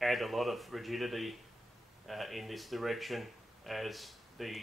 add a lot of rigidity uh, in this direction as the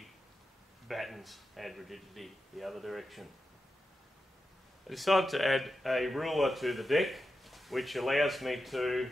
battens add rigidity the other direction. I decided to add a ruler to the deck which allows me to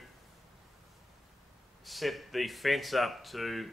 set the fence up to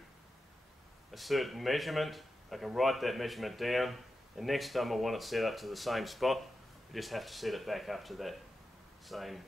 a certain measurement. I can write that measurement down and next time I want it set up to the same spot I just have to set it back up to that same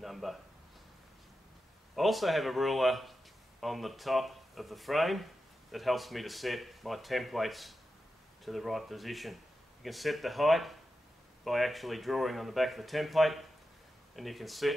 number. I also have a ruler on the top of the frame that helps me to set my templates to the right position. You can set the height by actually drawing on the back of the template and you can set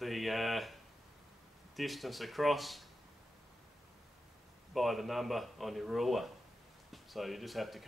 the uh, distance across by the number on your ruler. So you just have to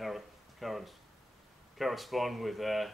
correspond with uh,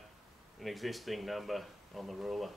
an existing number on the ruler.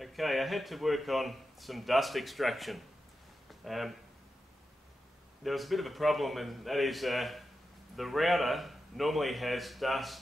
Okay, I had to work on some dust extraction. Um, there was a bit of a problem and that is uh, the router normally has dust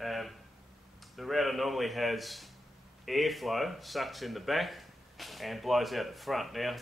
um, the router normally has airflow, sucks in the back and blows out the front. Now,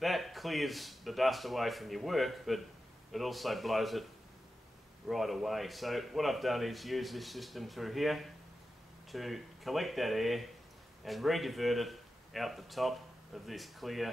that clears the dust away from your work, but it also blows it right away. So what I've done is use this system through here to collect that air and redivert it out the top of this clear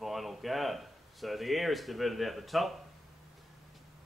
vinyl guard. So the air is diverted out the top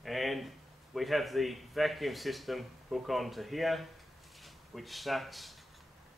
and we have the vacuum system hook onto here which sucks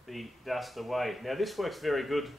the dust away. Now this works very good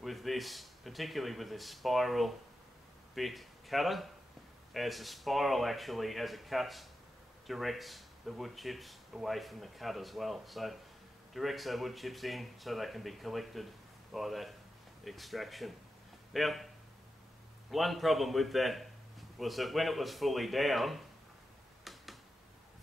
with this, particularly with this spiral bit cutter as the spiral actually, as it cuts, directs the wood chips away from the cut as well. So directs our wood chips in so they can be collected by that extraction. Now, one problem with that was that when it was fully down,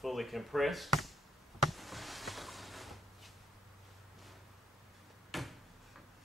fully compressed,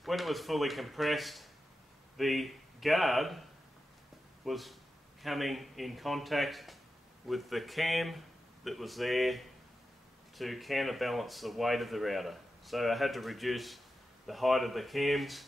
when it was fully compressed, the guard was coming in contact with the cam that was there to counterbalance the weight of the router. So I had to reduce the height of the cams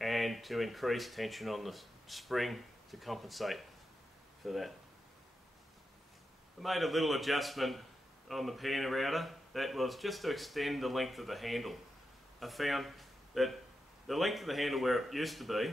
and to increase tension on the spring to compensate for that. I made a little adjustment on the Pantorouter that was just to extend the length of the handle. I found that the length of the handle where it used to be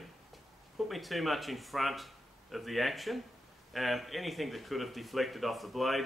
put me too much in front of the action. Um, anything that could have deflected off the blade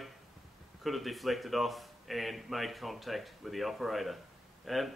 could have deflected off and made contact with the operator. And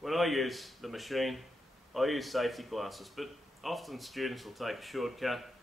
when I use the machine, I use safety glasses, but often students will take a shortcut,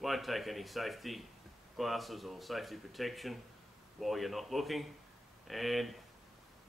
won't take any safety glasses or safety protection while you're not looking, and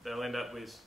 they'll end up with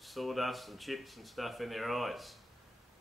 sawdust and chips and stuff in their eyes.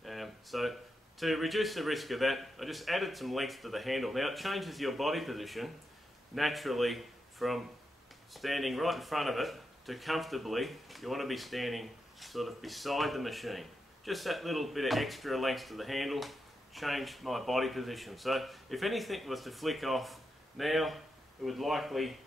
Um, so to reduce the risk of that, I just added some length to the handle. Now it changes your body position naturally from standing right in front of it to comfortably, you want to be standing sort of beside the machine. Just that little bit of extra length to the handle changed my body position. So if anything was to flick off now, it would likely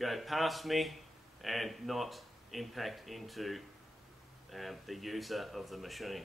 go past me and not impact into um, the user of the machine.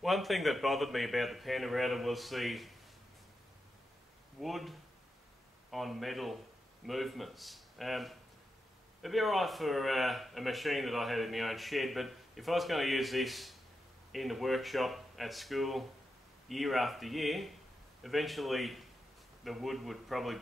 One thing that bothered me about the router was the wood on metal movements. Um, it'd be alright for uh, a machine that I had in my own shed, but if I was going to use this in the workshop at school year after year, eventually the wood would probably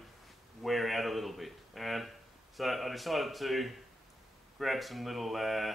wear out a little bit. Um, so I decided to grab some little uh,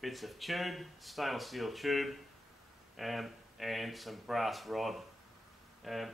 bits of tube, stainless steel tube, um, and some brass rod. Um,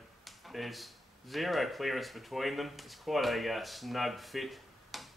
there's zero clearance between them. It's quite a uh, snug fit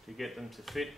to get them to fit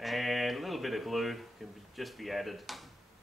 and a little bit of glue can just be added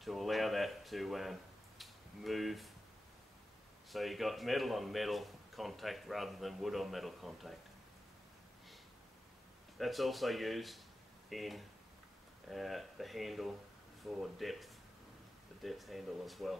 to allow that to um, move. So you've got metal on metal contact rather than wood on metal contact. That's also used in uh, the handle for depth, the depth handle as well.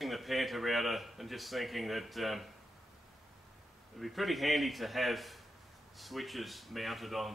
The Pantorouter and just thinking that um, it'd be pretty handy to have switches mounted on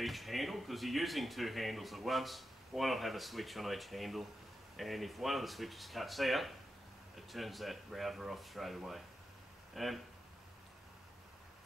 each handle because you're using two handles at once why not have a switch on each handle? And if one of the switches cuts out, it turns that router off straight away. Um,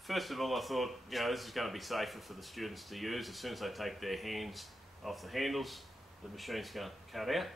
first of all, I thought, you know, this is going to be safer for the students to use. As soon as they take their hands off the handles, the machine's going to cut out.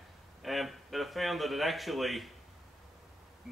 Um, but I found that it actually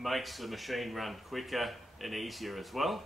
makes the machine run quicker and easier as well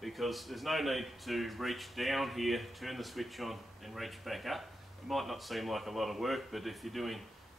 because there's no need to reach down here, turn the switch on and reach back up. It might not seem like a lot of work, but if you're doing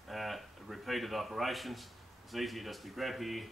uh, repeated operations, it's easier just to grab here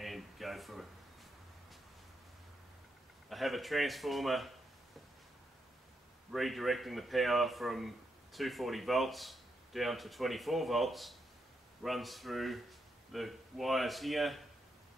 and go for it. I have a transformer redirecting the power from 240 volts down to 24 volts, runs through the wires here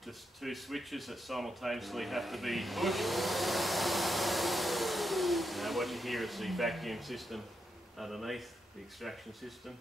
just two switches that simultaneously have to be pushed. Now what you hear is the vacuum system underneath, the extraction system.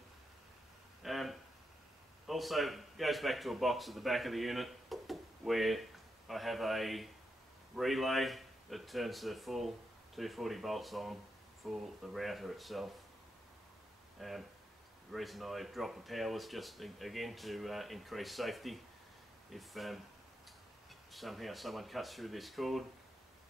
Um, also goes back to a box at the back of the unit where I have a relay that turns the full 240 volts on for the router itself. Um, the reason I dropped the power was just again to uh, increase safety. If um, somehow someone cuts through this cord,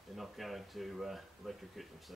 they're not going to uh, electrocute themselves.